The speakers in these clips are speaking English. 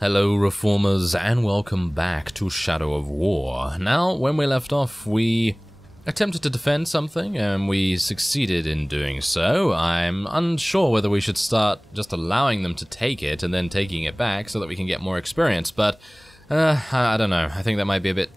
Hello reformers and welcome back to Shadow of War. Now, when we left off, we attempted to defend something and we succeeded in doing so. I'm unsure whether we should start just allowing them to take it and then taking it back so that we can get more experience, but uh, I don't know. I think that might be a bit,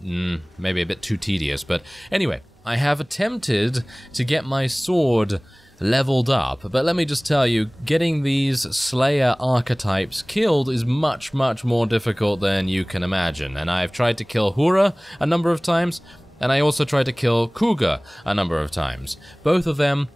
mm, maybe a bit too tedious, but anyway, I have attempted to get my sword leveled up. But let me just tell you, getting these Slayer archetypes killed is much, much more difficult than you can imagine. And I've tried to kill Hura a number of times, and I also tried to kill Kuga a number of times. Both of them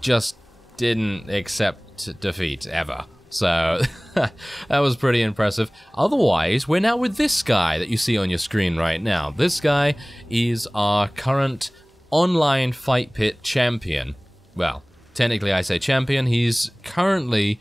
just didn't accept defeat, ever. So, that was pretty impressive. Otherwise, we're now with this guy that you see on your screen right now. This guy is our current online fight pit champion well, technically I say champion. He's currently,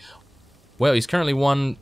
well, he's currently won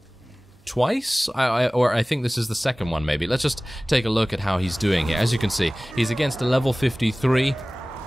twice, I, I, or I think this is the second one maybe. Let's just take a look at how he's doing here. As you can see, he's against a level 53,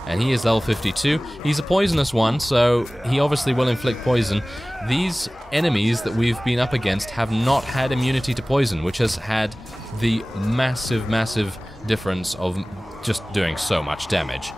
and he is level 52. He's a poisonous one, so he obviously will inflict poison. These enemies that we've been up against have not had immunity to poison, which has had the massive, massive difference of just doing so much damage.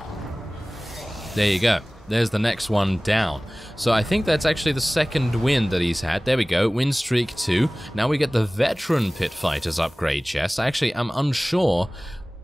There you go. There's the next one down. So I think that's actually the second win that he's had. There we go, win streak 2. Now we get the Veteran Pit Fighters upgrade chest. Actually, I'm unsure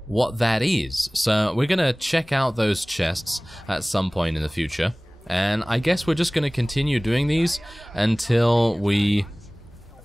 what that is. So we're going to check out those chests at some point in the future. And I guess we're just going to continue doing these until we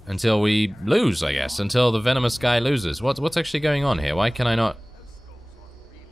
until we lose, I guess. Until the venomous guy loses. What's what's actually going on here? Why can I not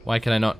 Why can I not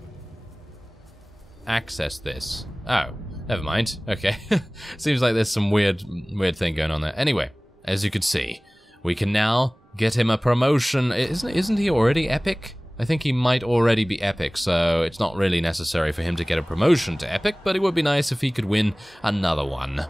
access this? Oh, never mind. Okay. Seems like there's some weird, weird thing going on there. Anyway, as you could see, we can now get him a promotion. Isn't, isn't he already epic? I think he might already be epic, so it's not really necessary for him to get a promotion to epic, but it would be nice if he could win another one.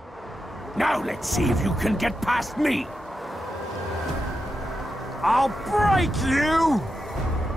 Now let's see if you can get past me. I'll break you!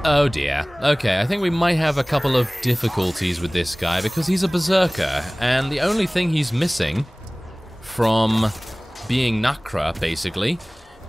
Oh dear. Okay, I think we might have a couple of difficulties with this guy because he's a berserker, and the only thing he's missing from being Nakra, basically,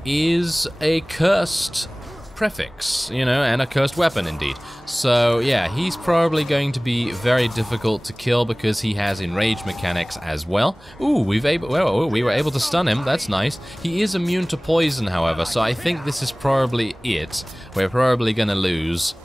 is a cursed prefix, you know, and a cursed weapon indeed. So yeah, he's probably going to be very difficult to kill because he has enrage mechanics as well. Ooh, we've able well, oh, we were able to stun him. That's nice. He is immune to poison, however, so I think this is probably it. We're probably gonna lose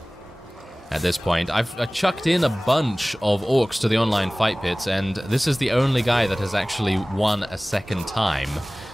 at this point. I've I chucked in a bunch of orcs to the online fight pits, and this is the only guy that has actually won a second time.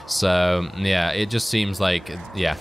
So, yeah, it just seems like, yeah,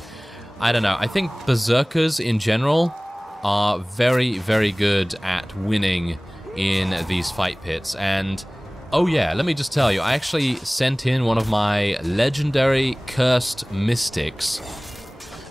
I don't know. I think berserkers in general are very, very good at winning in these fight pits. And, oh yeah, let me just tell you, I actually sent in one of my legendary cursed mystics.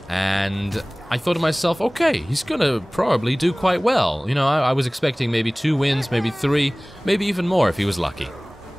And I thought to myself, okay, he's gonna probably do quite well. You know, I, I was expecting maybe two wins, maybe three, maybe even more if he was lucky.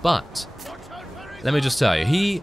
But, let me just tell you, he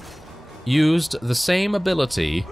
used the same ability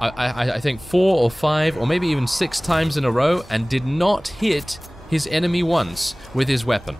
I, I, I think four or five or maybe even six times in a row and did not hit his enemy once with his weapon.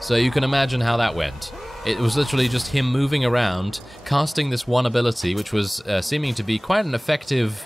So you can imagine how that went. It was literally just him moving around, casting this one ability, which was uh, seeming to be quite an effective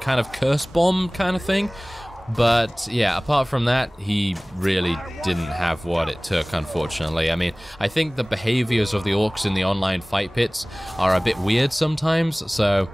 kind of curse bomb kind of thing, but yeah, apart from that, he really didn't have what it took, unfortunately. I mean, I think the behaviors of the orcs in the online fight pits are a bit weird sometimes, so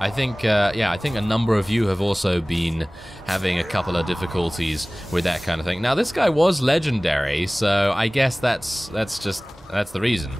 I think, uh, yeah, I think a number of you have also been having a couple of difficulties with that kind of thing. Now, this guy was legendary, so I guess that's that's just that's the reason,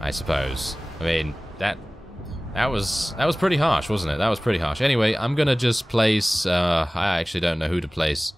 I suppose. I mean, that that was that was pretty harsh, wasn't it? That was pretty harsh. Anyway, I'm gonna just place. Uh, I actually don't know who to place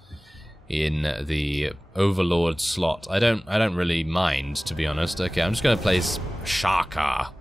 in the Overlord slot. I don't. I don't really mind, to be honest. Okay, I'm just gonna place Shaka.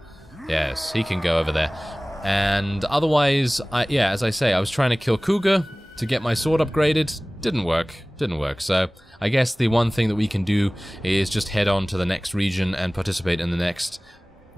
Yes, he can go over there. And otherwise, I, yeah, as I say, I was trying to kill Kuga to get my sword upgraded. Didn't work. Didn't work. So I guess the one thing that we can do is just head on to the next region and participate in the next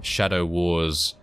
Shadow Wars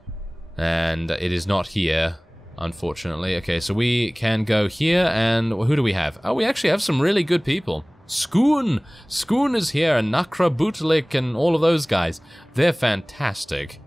and it is not here, unfortunately. Okay, so we can go here, and who do we have? Oh, we actually have some really good people. Skoon! Skoon is here, and Nakra Butalik, and all of those guys. They're fantastic.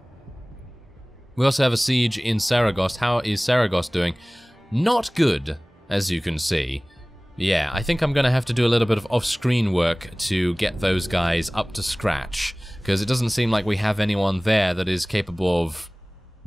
We also have a siege in Seregost. How is Seregost doing? Not good, as you can see. Yeah, I think I'm going to have to do a little bit of off-screen work to get those guys up to scratch, because it doesn't seem like we have anyone there that is capable of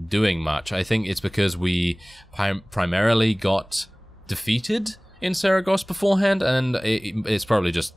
doing much. I think it's because we prim primarily got defeated in Seregost beforehand, and it, it's probably just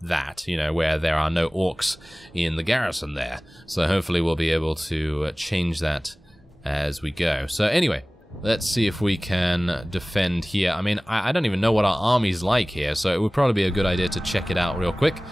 that, you know, where there are no orcs in the garrison there. So hopefully we'll be able to uh, change that as we go. So anyway, let's see if we can defend here. I mean, I, I don't even know what our army's like here, so it would probably be a good idea to check it out real quick,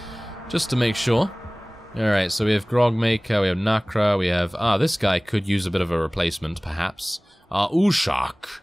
just to make sure. Alright, so we have Grogmaker, we have Nakra, we have... Ah, this guy could use a bit of a replacement, perhaps. Ah, Ushak.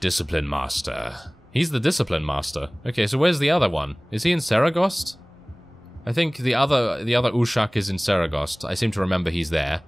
Discipline Master. He's the Discipline Master. Okay, so where's the other one? Is he in Seregost? I think the other the other Ushak is in Seregost. I seem to remember he's there.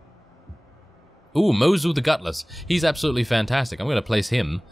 Ooh, Mozu the Gutless. He's absolutely fantastic. I'm going to place him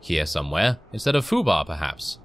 here somewhere, instead of Fubar, perhaps.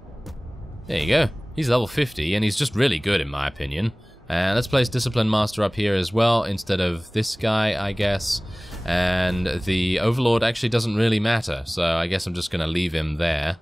There you go. He's level 50, and he's just really good, in my opinion. And let's place Discipline Master up here as well, instead of this guy, I guess. And the Overlord actually doesn't really matter, so I guess I'm just going to leave him there.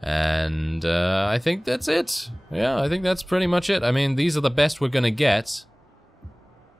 And uh, I think that's it. Yeah, I think that's pretty much it. I mean, these are the best we're going to get.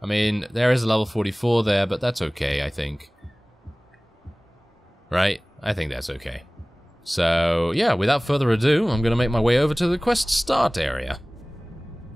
I mean, there is a level 44 there, but that's okay, I think. Right? I think that's okay. So, yeah, without further ado, I'm going to make my way over to the quest start area.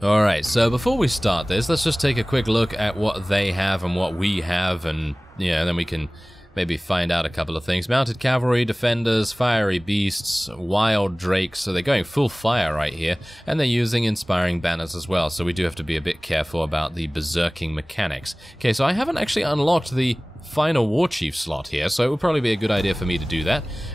Alright, so before we start this, let's just take a quick look at what they have and what we have, and, yeah, then we can maybe find out a couple of things. Mounted cavalry, defenders, fiery beasts, wild drakes, so they're going full fire right here, and they're using inspiring banners as well, so we do have to be a bit careful about the berserking mechanics. Okay, so I haven't actually unlocked the final war chief slot here, so it would probably be a good idea for me to do that,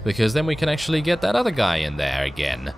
because then we can actually get that other guy in there again.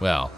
Well,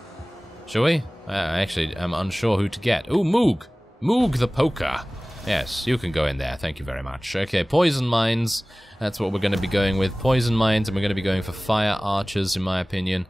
shall we? I actually am unsure who to get. Ooh, Moog! Moog the Poker! Yes, you can go in there. Thank you very much. Okay, poison mines. That's what we're going to be going with. Poison mines, and we're going to be going for fire archers, in my opinion.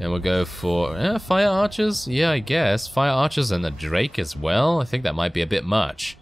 And we'll go for... Eh, fire archers? Yeah, I guess. Fire archers and the drake as well? I think that might be a bit much.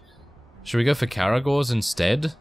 Should we go for Caragors instead?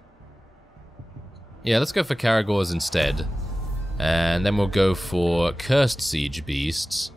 Yeah, let's go for Caragors instead. And then we'll go for Cursed Siege Beasts.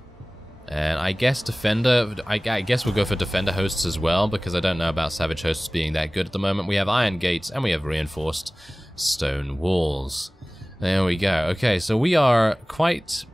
And I guess Defender, I, I, guess we'll go for Defender hosts as well, because I don't know about Savage hosts being that good at the moment. We have Iron Gates, and we have Reinforced Stone Walls. There we go. Okay, so we are quite...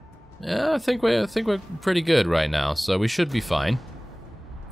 I think we're, I think we're pretty good right now, so we should be fine.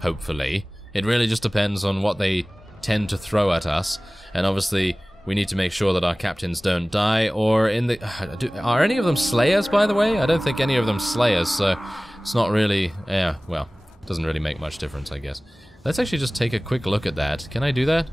Hopefully. It really just depends on what they tend to throw at us, and obviously we need to make sure that our captains don't die, or in the... Are any of them Slayers, by the way? I don't think any of them Slayers, so it's not really... Yeah, well, doesn't really make much difference, I guess. Let's actually just take a quick look at that. Can I do that?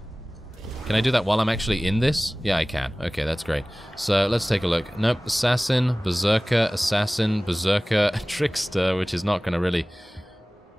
Can I do that while I'm actually in this? Yeah, I can. Okay, that's great. So, let's take a look. Nope, Assassin, Berserker, Assassin, Berserker, Trickster, which is not going to really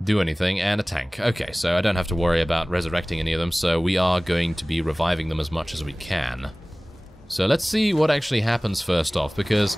do anything, and a tank. Okay, so I don't have to worry about resurrecting any of them, so we are going to be reviving them as much as we can. So let's see what actually happens first off, because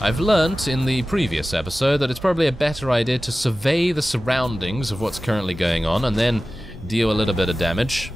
I've learnt in the previous episode that it's probably a better idea to survey the surroundings of what's currently going on and then deal a little bit of damage.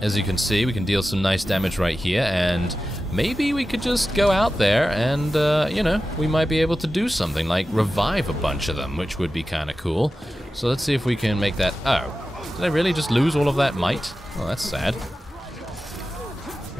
As you can see, we can deal some nice damage right here, and maybe we could just go out there and, uh, you know, we might be able to do something, like revive a bunch of them, which would be kind of cool. So let's see if we can make that... Oh, did I really just lose all of that might? Oh, that's sad.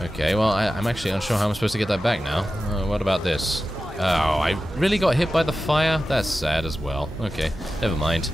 Okay, well, I, am actually unsure how I'm supposed to get that back now. Uh, what about this? Oh, I really got hit by the fire? That's sad as well. Okay, never mind.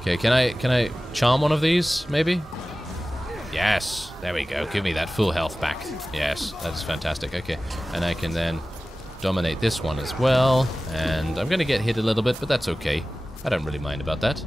Okay, can I can I charm one of these, maybe? Yes, there we go. Give me that full health back. Yes, that is fantastic. Okay, and I can then dominate this one as well. And I'm going to get hit a little bit, but that's okay. I don't really mind about that.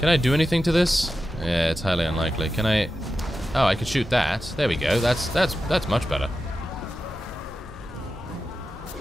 Can I do anything to this? Yeah, it's highly unlikely. Can I... Oh, I can shoot that. There we go. That's that's that's much better.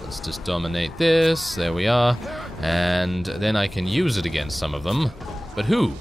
Let's just dominate this. There we are. And then I can use it against some of them. But who?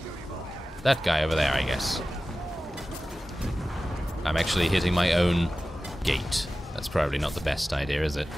That guy over there, I guess. I'm actually hitting my own gate. That's probably not the best idea, is it?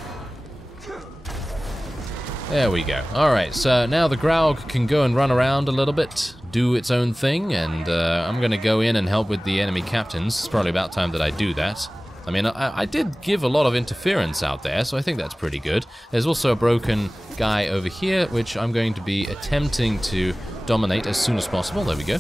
There we go. Alright, so now the Graug can go and run around a little bit, do its own thing, and uh, I'm going to go in and help with the enemy captains. It's probably about time that I do that. I mean, I, I, did give a lot of interference out there, so I think that's pretty good. There's also a broken guy over here, which I'm going to be attempting to dominate as soon as possible. There we go.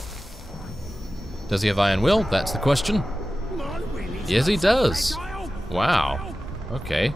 Does he have Iron Will? That's the question. Yes, he does. Wow. Okay.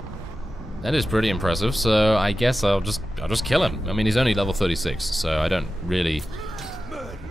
That is pretty impressive, so I guess I'll just I'll just kill him. I mean, he's only level 36, so I don't really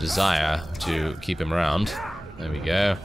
desire to keep him around. There we go.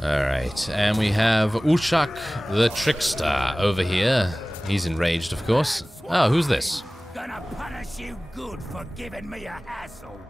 Alright, and we have Ushak the Trickster over here. He's enraged, of course. Oh, who's this? Gonna punish you good for giving me a hassle.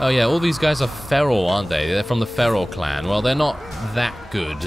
Oh yeah, all these guys are feral, aren't they? They're from the feral clan. Well, they're not that good,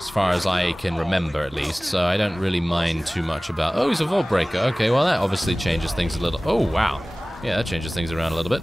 as far as I can remember at least, so I don't really mind too much about... Oh, he's a Vault Breaker. Okay, well that obviously changes things a little... Oh, wow. Yeah, that changes things around a little bit.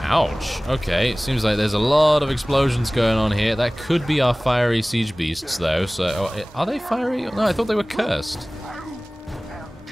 Ouch. Okay, it seems like there's a lot of explosions going on here. That could be our fiery siege beasts, though. So, oh, are they fiery? No, I thought they were cursed.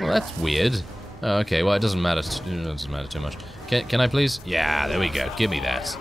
Well, that's weird. Oh, okay, well, it doesn't matter. It doesn't matter too much. Can, can I please? Yeah, there we go. Give me that.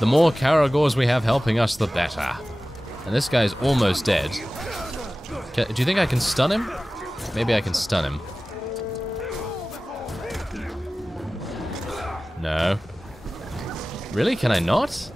The more Caragors we have helping us, the better. And this guy's almost dead. Can, do you think I can stun him? Maybe I can stun him. No. Really? Can I not?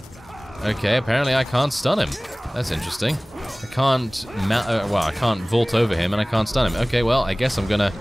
Okay, apparently I can't stun him. That's interesting. I can't uh, well, I can't vault over him and I can't stun him. Okay, well, I guess I'm gonna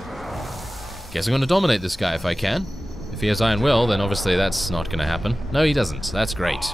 guess I'm gonna dominate this guy if I can. If he has Iron Will, then obviously that's not gonna happen. No, he doesn't. That's great.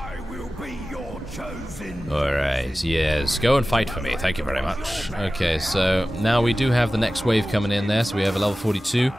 Alright, yes. Go and fight for me. Thank you very much. Okay, so now we do have the next wave coming in there. So we have a level 42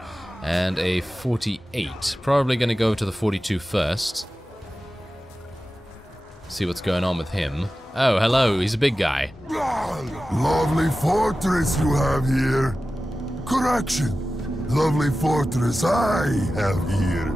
and a 48. Probably going to go to the 42 first. See what's going on with him. Oh, hello, he's a big guy. Lovely fortress you have here. Correction. Lovely fortress I have here.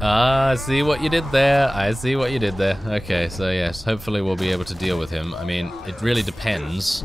Ah, I see what you did there. I see what you did there. Okay, so yes, hopefully we'll be able to deal with him. I mean, it really depends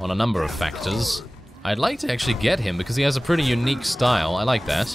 on a number of factors. I'd like to actually get him because he has a pretty unique style. I like that.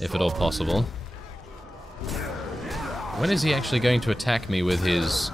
If at all possible. When is he actually going to attack me with his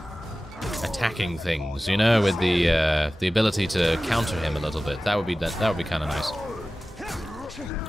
attacking things? You know, with the uh, the ability to counter him a little bit. That would be that, that would be kind of nice.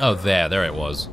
Oh, there, there it was.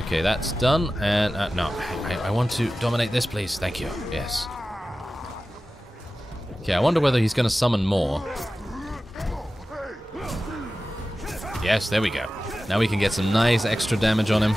Okay, that's done. And uh, no, I, I want to dominate this, please. Thank you. Yes. Okay, I wonder whether he's going to summon more. Yes, there we go. Now we can get some nice extra damage on him.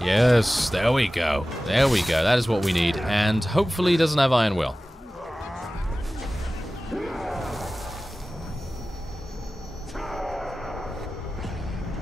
Yes, there we go. There we go. That is what we need. And hopefully he doesn't have Iron Will.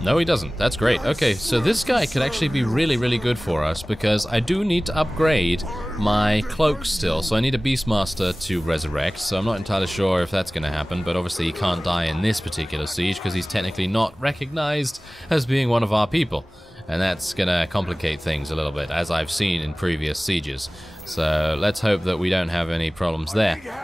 No, he doesn't. That's great. Okay, so this guy could actually be really, really good for us because I do need to upgrade my cloak still. So I need a Beastmaster to resurrect. So I'm not entirely sure if that's going to happen, but obviously he can't die in this particular siege because he's technically not recognized as being one of our people and that's going to complicate things a little bit, as I've seen in previous sieges. So let's hope that we don't have any problems there.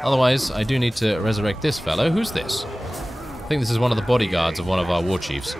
Otherwise, I do need to resurrect this fellow. Who's this? I think this is one of the bodyguards of one of our war chiefs.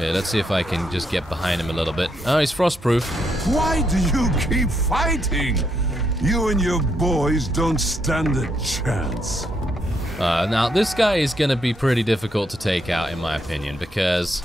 Okay, let's see if I can just get behind him a little bit. Oh, he's frostproof. Why do you keep fighting? You and your boys don't stand a chance. Uh, now, this guy is going to be pretty difficult to take out, in my opinion, because,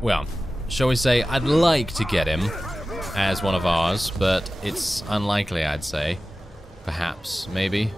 well, shall we say, I'd like to get him as one of ours, but it's unlikely, I'd say. Perhaps, maybe.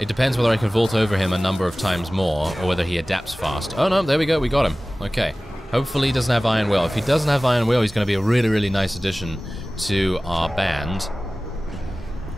It depends whether I can vault over him a number of times more, or whether he adapts fast. Oh no, there we go, we got him. Okay. Hopefully he doesn't have Iron Will. If he doesn't have Iron Will, he's going to be a really, really nice addition to our band.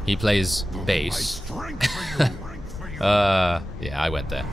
He plays bass. uh, yeah, I went there.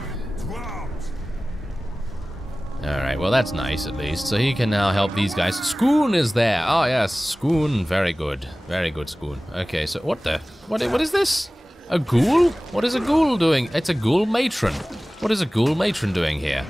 Alright, well that's nice at least. So he can now help these guys. Skoon is there! Oh yes, Skoon, very good. Very good Skoon. Okay, so what the... What, what is this? A ghoul? What is a ghoul doing? It's a ghoul matron. What is a ghoul matron doing here?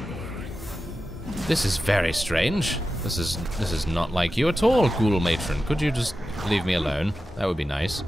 This is very strange. This is this is not like you at all, ghoul matron. Could you just leave me alone? That would be nice.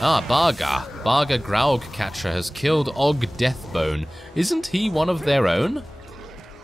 Ah, Barga. Barga Graug Catcher has killed Og Deathbone. Isn't he one of their own?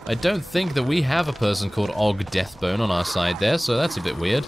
I don't think that we have a person called Og Deathbone on our side there, so that's a bit weird.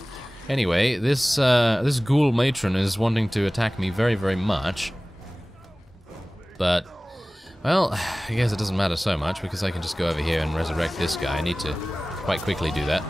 Anyway, this uh, this ghoul matron is wanting to attack me very, very much. But, well, I guess it doesn't matter so much because I can just go over here and resurrect this guy. I need to quite quickly do that.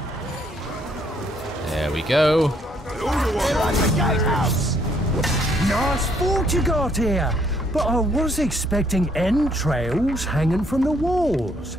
There we go. Nice fort you got here, but I was expecting entrails hanging from the walls.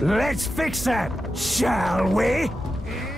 Let's fix that, shall we?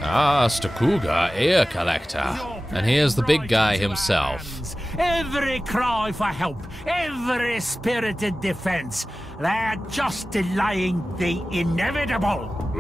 Ah, Stakuga, ear collector. And here's the big guy himself. Every cry for help, every spirited defense, they're just delaying the inevitable.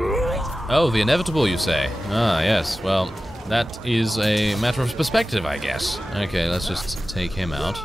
Oh, the inevitable, you say? Ah, yes. Well, that is a matter of perspective, I guess. Okay, let's just take him out.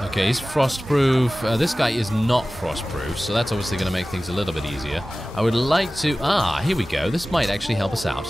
Okay, he's frostproof. Uh, this guy is not frostproof, so that's obviously going to make things a little bit easier. I would like to... Ah, here we go. This might actually help us out.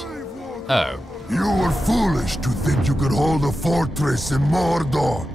Oh. You were foolish to think you could hold a fortress in Mordor.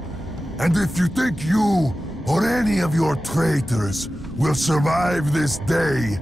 And if you think you or any of your traitors will survive this day,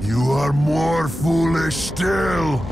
you are more foolish still.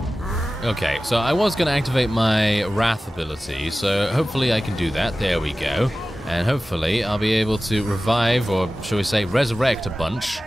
Okay, so I was going to activate my Wrath ability, so hopefully I can do that. There we go. And hopefully I'll be able to revive, or shall we say resurrect a bunch.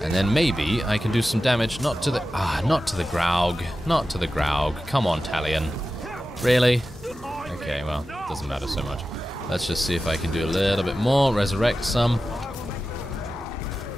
And then maybe I can do some damage, not to the... Ah, not to the Graug. Not to the Graug. Come on, Talion. Really? Okay, well, doesn't matter so much. Let's just see if I can do a little bit more, resurrect some.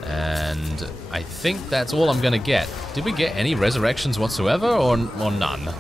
And I think that's all I'm going to get. Did we get any resurrections whatsoever, or, or none?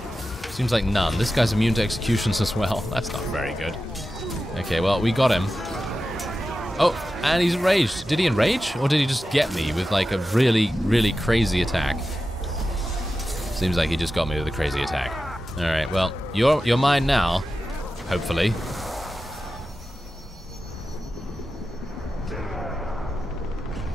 Seems like none. This guy's immune to executions as well. That's not very good. Okay, well, we got him. Oh, and he's enraged. Did he enrage? Or did he just get me with like a really, really crazy attack? Seems like he just got me with a crazy attack. Alright, well, you're, you're mine now. Hopefully.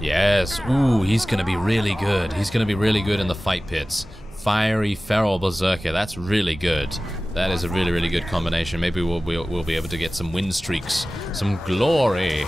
Yes. Ooh, he's to be really good. He's to be really good in the fight pits. Fiery Feral Berserker. That's really good. That is a really, really good combination. Maybe we'll, we'll, we'll be able to get some win streaks. Some glory.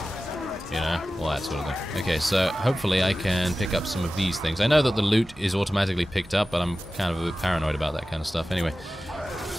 You know, all that sort of thing. Okay, so hopefully I can pick up some of these things. I know that the loot is automatically picked up, but I'm kind of a bit paranoid about that kind of stuff. Anyway,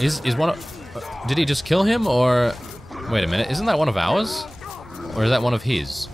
is is one of... Did he just kill him, or... Wait a minute, isn't that one of ours? Or is that one of his?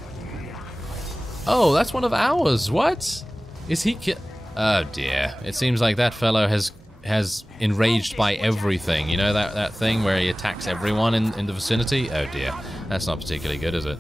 Oh, that's one of ours. What? Is he ki- Oh dear. It seems like that fellow has has enraged by everything. You know that, that thing where he attacks everyone in, in the vicinity? Oh dear. That's not particularly good, is it?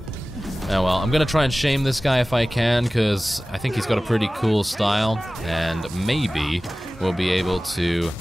Oh well, I'm to try and shame this guy if I can, because I think he's got a pretty cool style, and maybe we'll be able to,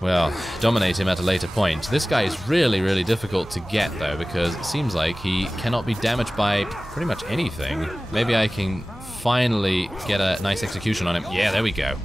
well, dominate him at a later point. This guy is really, really difficult to get, though, because it seems like he cannot be damaged by pretty much anything. Maybe I can finally get a nice execution on him. Yeah, there we go.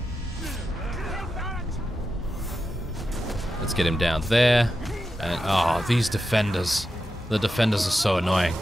Let's get him down there. And, oh, these defenders. The defenders are so annoying.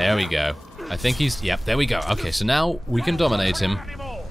There we go. I think he's... Yep, there we go. Okay, so now we can dominate him.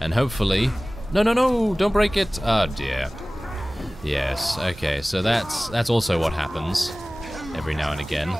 And hopefully... No, no, no! Don't break it! Oh, dear. Yes, okay, so that's that's also what happens every now and again.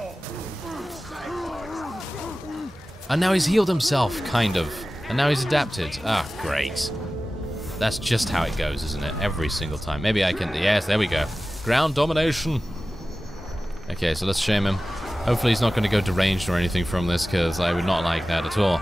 And now he's healed himself, kind of. And now he's adapted. Ah, great. That's just how it goes, isn't it? Every single time. Maybe I can... Yes, there we go. Ground domination. Okay, so let's shame him. Hopefully he's not going to go deranged or anything from this, because I would not like that at all.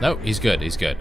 No, he's good. He's good.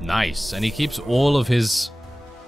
Nice. And he keeps all of his...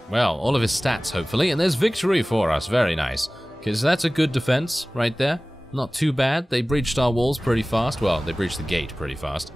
Well, all of his stats, hopefully. And there's victory for us. Very nice. Because that's a good defense right there. Not too bad. They breached our walls pretty fast. Well, they breached the gate pretty fast.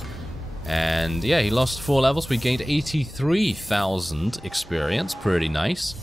And yeah, he lost four levels. We gained 83,000 experience. Pretty nice.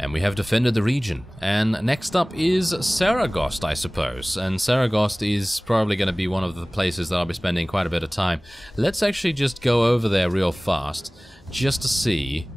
And we have defended the region. And next up is Seregost, I suppose. And Seregost is probably going to be one of the places that I'll be spending quite a bit of time. Let's actually just go over there real fast, just to see...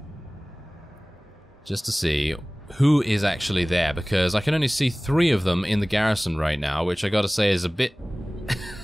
Just to see who is actually there, because I can only see three of them in the garrison right now, which I gotta say is a bit...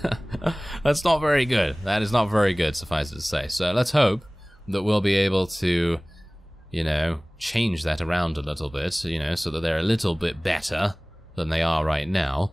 That's not very good. That is not very good, suffice it to say. So let's hope that we'll be able to, you know, change that around a little bit, you know, so that they're a little bit better than they are right now.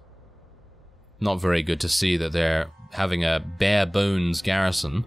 Not very good to see that they're having a bare bones garrison.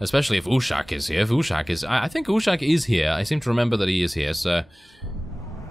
Especially if Ushak is here. If Ushak is... I, I think Ushak is here. I seem to remember that he is here, so...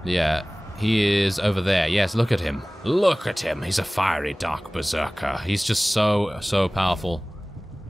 Yeah, he is over there. Yes, look at him. Look at him. He's a fiery dark berserker. He's just so, so powerful.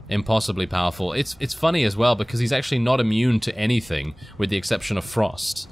Impossibly powerful. It's, it's funny as well because he's actually not immune to anything with the exception of frost.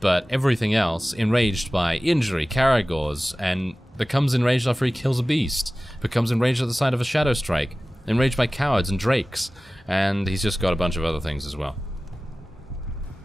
But everything else, enraged by injury, Caragors, and becomes enraged after he kills a beast. Becomes enraged at the sight of a shadow strike. Enraged by cowards and drakes. And he's just got a bunch of other things as well.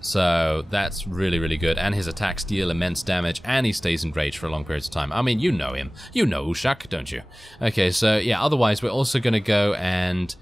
So that's really, really good. And his attacks deal immense damage, and he stays enraged for a long period of time. I mean, you know him. You know Ushak, don't you? Okay, so yeah, otherwise we're also going to go and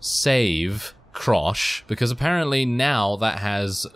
save Krosh, because apparently now that has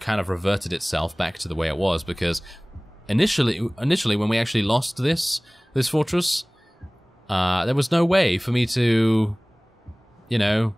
kind of reverted itself back to the way it was, because initially, initially when we actually lost this, this fortress, uh, there was no way for me to, you know,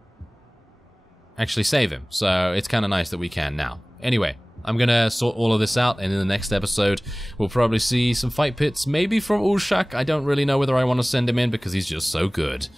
actually save him. So it's kind of nice that we can now. Anyway, I'm gonna sort all of this out, and in the next episode, we'll probably see some fight pits, maybe from Ushak. I don't really know whether I want to send him in because he's just so good.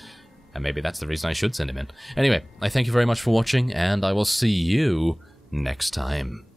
And maybe that's the reason I should send him in. Anyway, I thank you very much for watching, and I will see you next time.